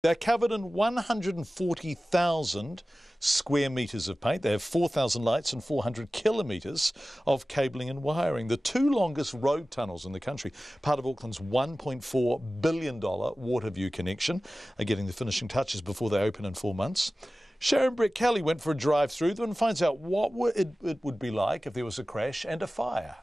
They're covered in 140,000 square metres of paint. They have 4,000 lights and 400 kilometres of cabling and wiring. The two longest road tunnels in the country, part of Auckland's $1.4 billion Waterview connection, are getting the finishing touches before they open in four months. Sharon Brettkelly went for a drive through them and finds out what it, it would be like if there was a crash and a fire.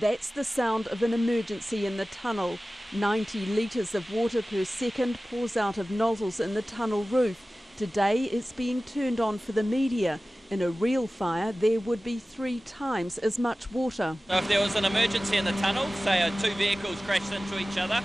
That's the sound of an emergency in the tunnel. 90 litres of water per second pours out of nozzles in the tunnel roof. Today it's being turned on for the media. In a real fire, there would be three times as much water. So if there was an emergency in the tunnel, say two vehicles crashed into each other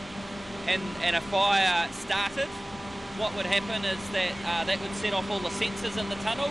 and, and a fire started, what would happen is that uh, that would set off all the sensors in the tunnel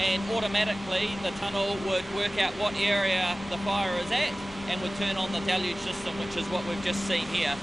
and automatically the tunnel would work out what area the fire is at and would turn on the deluge system, which is what we've just seen here.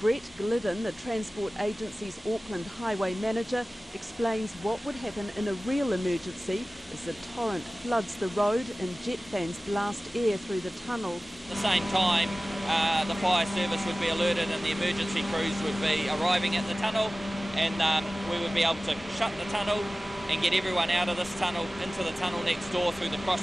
Brett Gliddon, the Transport Agency's Auckland Highway Manager, explains what would happen in a real emergency as the torrent floods the road and jet fans blast air through the tunnel. At the same time, uh, the fire service would be alerted and the emergency crews would be arriving at the tunnel and um, we would be able to shut the tunnel and get everyone out of this tunnel into the tunnel next door through the cross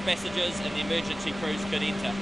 passages and the emergency crews could enter.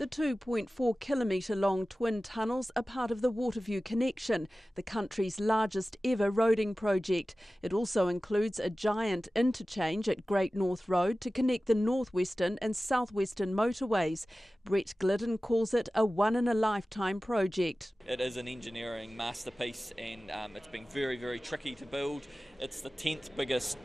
The 2.4 kilometre long twin tunnels are part of the Waterview Connection, the country's largest ever roading project. It also includes a giant interchange at Great North Road to connect the northwestern and southwestern motorways. Brett Gliddon calls it a one in a lifetime project. It is an engineering masterpiece and um, it's been very, very tricky to build. It's the 10th biggest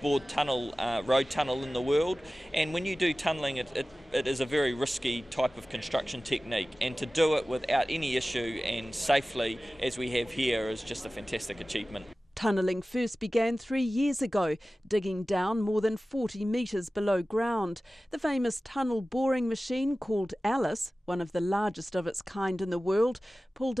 bored tunnel, uh, road tunnel in the world. And when you do tunnelling, it, it, it is a very risky type of construction technique. And to do it without any issue and safely, as we have here, is just a fantastic achievement. Tunnelling first began three years ago, digging down more than 40 metres below ground. The famous tunnel boring machine called Alice, one of the largest of its kind in the world, pulled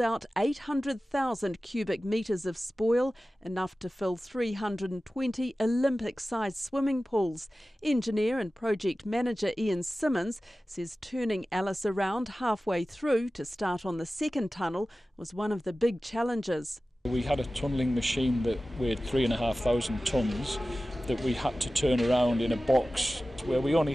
out 800,000 cubic metres of spoil, enough to fill 320 Olympic sized swimming pools. Engineer and project manager Ian Simmons says turning Alice around halfway through to start on the second tunnel was one of the big challenges. We had a tunnelling machine that weighed three and a half thousand tonnes that we had to turn around in a box where we only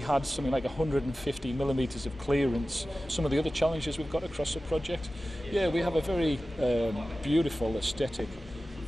had something like 150 millimetres of clearance. Some of the other challenges we've got across the project, yeah, we have a very um, beautiful aesthetic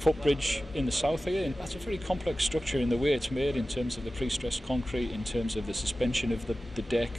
footbridge in the south here and that's a very complex structure in the way it's made in terms of the pre-stressed concrete, in terms of the suspension of the, the deck,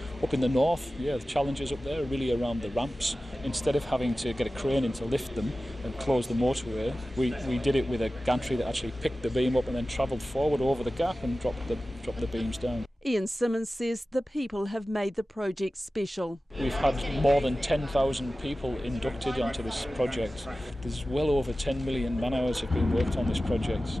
up in the north, yeah, the challenges up there are really around the ramps. Instead of having to get a crane in to lift them and close the motorway, we, we did it with a gantry that actually picked the beam up and then travelled forward over the gap and dropped the, dropped the beams down. Ian Simmons says the people have made the project special. We've had more than 10,000 people inducted onto this project. There's well over 10 million man hours have been worked on this project.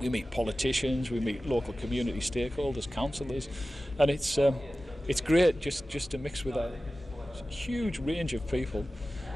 We meet politicians, we meet local community stakeholders, councillors, and it's um, it's great just, just to mix with a huge range of people.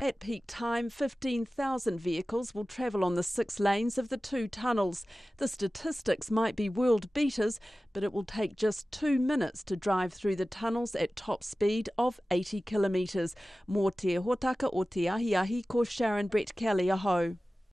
At peak time, 15,000 vehicles will travel on the six lanes of the two tunnels. The statistics might be world beaters, but it will take just two minutes to drive through the tunnels at top speed of 80 kilometres. Mō te hotaka o te ahi ahi ko Sharon Brett Kelly aho.